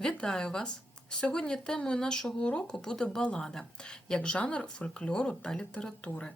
Вітаю вас! Сьогодні темою нашого уроку буде балада як жанр фольклору та літератури.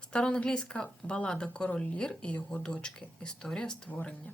Староанглійська балада Король Лір і його дочки. Історія створення.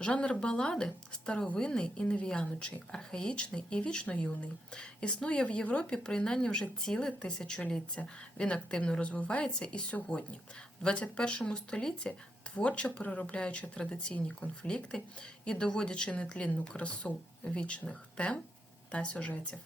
Жанр балади старовинний і нев'янучий, архаїчний і вічно юний. Існує в Європі принаймні вже ціле тисячоліття. Він активно розвивається і сьогодні. В 21 столітті творчо переробляючи традиційні конфлікти і доводячи нетлінну красу вічних тем та сюжетів.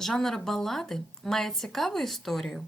Жанр балади має цікаву історію.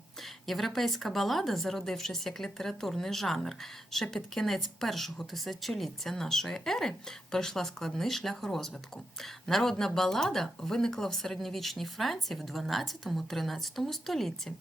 Європейська балада, зародившись як літературний жанр, ще під кінець першого тисячоліття нашої ери, пройшла складний шлях розвитку. Народна балада виникла в середньовічній Франції в 12-13 столітті.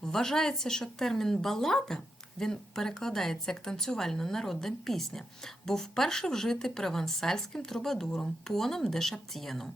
Вважається, що термін балада він перекладається як танцювальна народна пісня, був вперше вжитий провансальським трубадуром Поном де Шаптєном.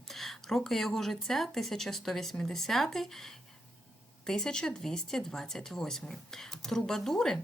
Роки його життя 1180 1228. Трубадури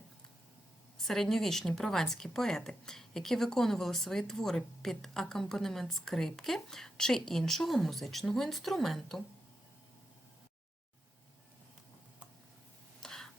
середньовічні прованські поети, які виконували свої твори під акомпанемент скрипки чи іншого музичного інструменту.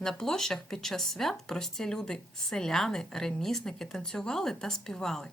На площах під час свят прості люди, селяни, ремісники танцювали та співали.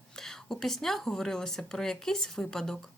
У піснях говорилося про якийсь випадок,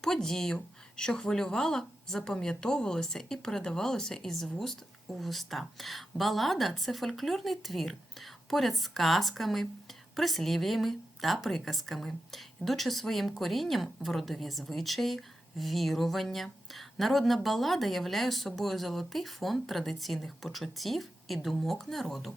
подію, що хвилювала, запам'ятовувалася і передавалося із вуст у вуста. Балада це фольклорний твір, поряд з казками, прислів'ями та приказками, ідучи своїм корінням в родові звичаї вірування. Народна балада являє собою золотий фонд традиційних почуттів і думок народу.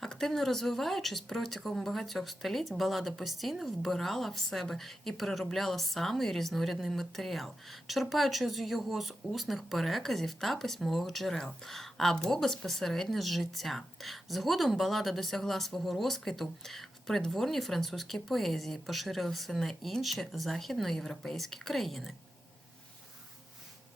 Активно розвиваючись протягом багатьох століть, балада постійно вбирала в себе і переробляла самий різнорідний матеріал, черпаючи з його з усних переказів та письмових джерел або безпосередньо з життя. Згодом балада досягла свого розквіту в придворній французькій поезії, поширилася на інші західноєвропейські країни.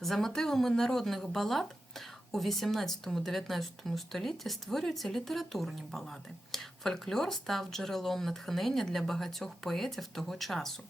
За мотивами народних балад у 18-19 столітті створюються літературні балади. Фольклор став джерелом натхнення для багатьох поетів того часу.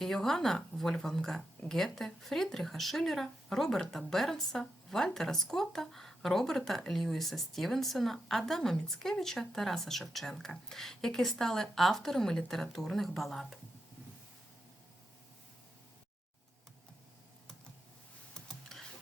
Йоганна Вольфганга Гете, Фрідріха Шиллера, Роберта Бернса, Вальтера Скотта, Роберта Льюіса Стівенсона, Адама Міцкевича, Тараса Шевченка, які стали авторами літературних балад.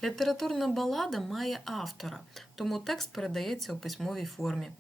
Літературна балада має автора, тому текст передається у письмовій формі.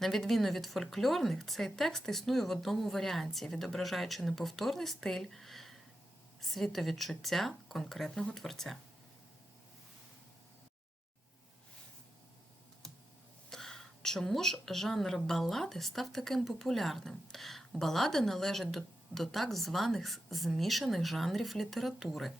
На відміну від фольклорних, цей текст існує в одному варіанті, відображаючи неповторний стиль світовідчуття конкретного творця. Чому ж жанр балади став таким популярним? Балади належать до до так званих змішаних жанрів літератури.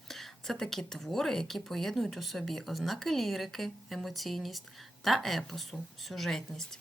Це такі твори, які поєднують у собі ознаки лірики, емоційність та епосу, сюжетність.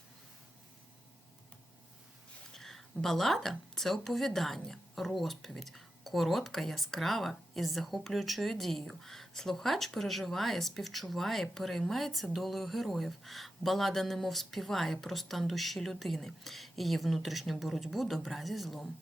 Балада це оповідання, розповідь, коротка, яскрава із захоплюючою дією. Слухач переживає, співчуває, переймається долею героїв. Балада немов співає про стан душі людини, її внутрішню боротьбу добра зі злом.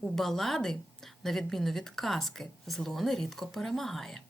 У балади, на відміну від казки, зло нерідко перемагає.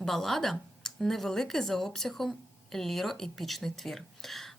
Балада невеликий за обсягом ліроепічний твір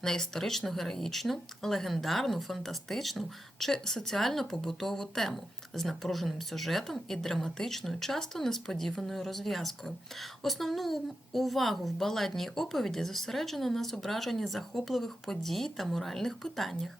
на історично героїчну, легендарну, фантастичну чи соціально-побутову тему з напруженим сюжетом і драматичною, часто несподіваною розв'язкою. Основну увагу в баладній оповіді зосереджено на зображенні захопливих подій та моральних питаннях.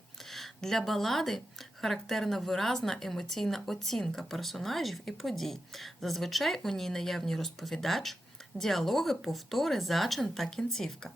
Для балади характерна виразна емоційна оцінка персонажів і подій. Зазвичай у ній наявні розповідач, діалоги, повтори, зачин та кінцівка.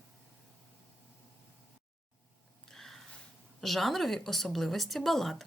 Жанрові особливості балад,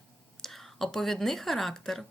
оповідний характер,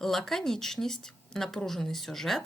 лаконічність, напружений сюжет,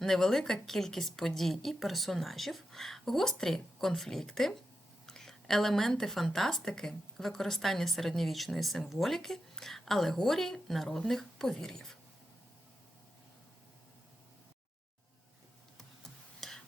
невелика кількість подій і персонажів, гострі конфлікти, елементи фантастики, використання середньовічної символіки, алегорії народних повір'їв.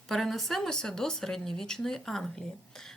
Перенесемося до середньовічної Англії,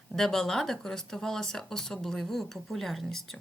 де балада користувалася особливою популярністю.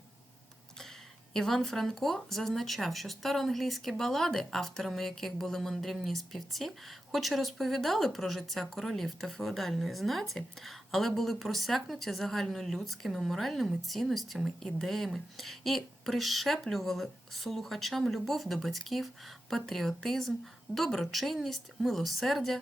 Іван Франко зазначав, що староанглійські балади, авторами яких були мандрівні співці, хоч і розповідали про життя королів та феодальної знаті, але були просякнуті загальнолюдськими моральними цінностями, ідеями і прищеплювали слухачам любов до батьків, патріотизм, доброчинність, милосердя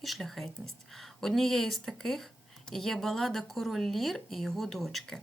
і шляхетність. Однією з таких є балада Король Лір і його дочки.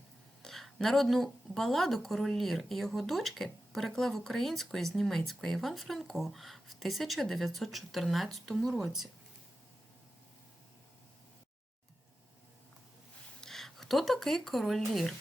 Народну баладу Король Лір і його дочки переклав українською з німецької Іван Франко в 1914 році. Хто такий король Лір?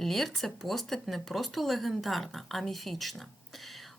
Лір це постать не просто легендарна, а міфічна.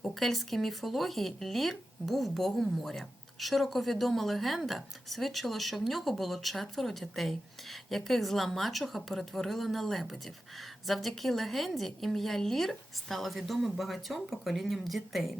У кельтській міфології Лір був богом моря. Широко відома легенда свідчила, що в нього було четверо дітей, яких зла мачуха перетворила на лебедів. Завдяки легенді ім'я Лір стало відоме багатьом поколінням дітей,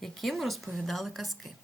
яким розповідали казки.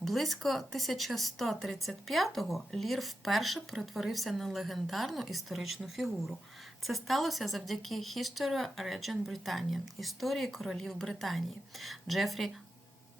Близько 1135-го Лір вперше перетворився на легендарну історичну фігуру. Це сталося завдяки History Regent Britannia – історії королів Британії Джефрі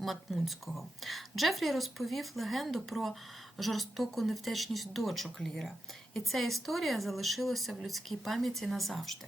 Матмунського. Джефрі розповів легенду про жорстоку невдячність дочок Ліра, і ця історія залишилася в людській пам'яті назавжди.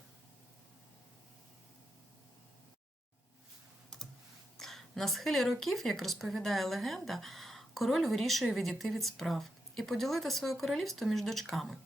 На схилі років, як розповідає легенда, король вирішує відійти від справ і поділити своє королівство між дочками.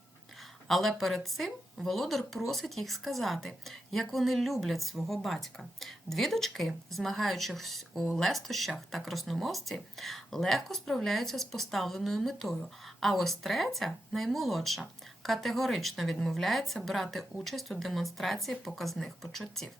Але перед цим володар просить їх сказати, як вони люблять свого батька. Дві дочки, змагаючись у лестощах та красномовці, легко справляються з поставленою метою. А ось третя, наймолодша, категорично відмовляється брати участь у демонстрації показних почуттів.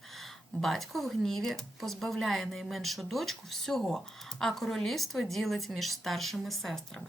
Батько в гніві позбавляє найменшу дочку всього, а королівство ділить між старшими сестрами.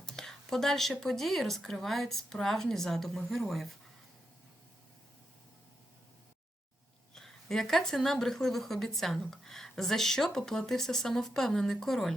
Подальші події розкривають справжні задуми героїв. Яка ціна брехливих обіцянок? За що поплатився самовпевнений король?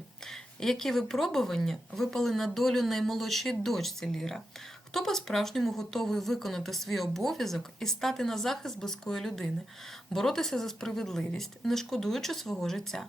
Які випробування випали на долю наймолодшій дочці Ліра? Хто по-справжньому готовий виконати свій обов'язок і стати на захист близької людини, боротися за справедливість, не шкодуючи свого життя?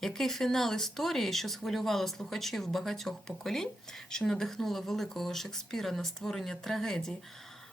Який фінал історії, що схвилювала слухачів багатьох поколінь, що надихнула великого Шекспіра на створення трагедії,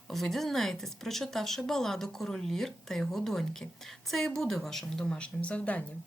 ви дізнаєтесь, прочитавши баладу Король Лір та його доньки. Це і буде вашим домашнім завданням.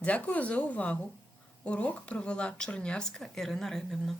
Дякую за увагу. Урок провела Чорнявська Ірина Ремівна.